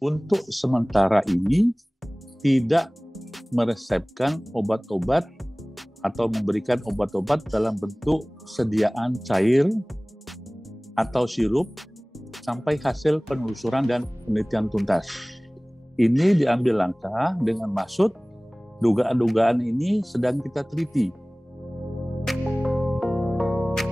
untuk sementara ini tidak meresepkan obat-obat atau memberikan obat-obat dalam bentuk sediaan cair atau sirup sampai hasil penelusuran dan penelitian tuntas. Ini diambil langkah dengan maksud dugaan-dugaan ini sedang kita teliti